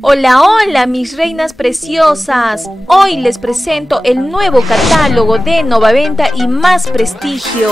Hola, hola, mis reinas preciosas. Hoy les presento el nuevo catálogo de Novaventa y Más Prestigio.